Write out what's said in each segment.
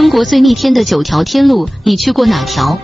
中国最逆天的九条天路，你去过哪条？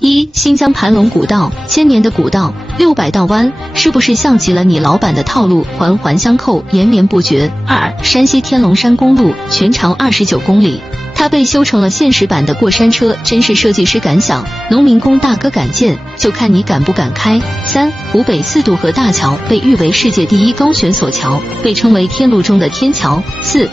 一、新疆盘龙古道，千年的古道，六百道弯，是不是像极了你老板的套路，环环相扣，延绵不绝？二、山西天龙山公路，全长二十九公里，它被修成了现实版的过山车，真是设计师敢想，农民工大哥敢建，就看你敢不敢开。三、湖北四渡河大桥被誉为世界第一高悬索桥，被称为天路中的天桥。四、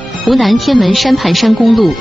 湖南天门山盘山公路。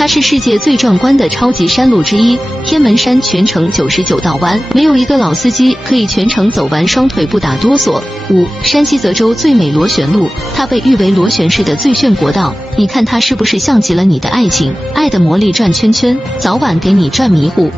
它是世界最壮观的超级山路之一，天门山全程九十九道弯，没有一个老司机可以全程走完双腿不打哆嗦。五，山西泽州最美螺旋路，它被誉为螺旋式的最炫国道，你看它是不是像极了你的爱情？爱的魔力转圈圈，早晚给你转迷糊。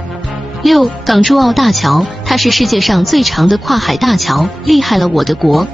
六，港珠澳大桥，它是世界上最长的跨海大桥，厉害了我的国。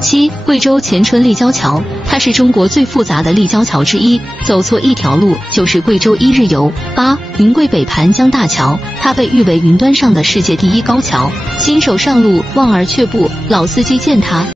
七，贵州黔春立交桥，它是中国最复杂的立交桥之一，走错一条路就是贵州一日游。八，云贵北盘江大桥，它被誉为云端上的世界第一高桥，新手上路望而却步，老司机见它。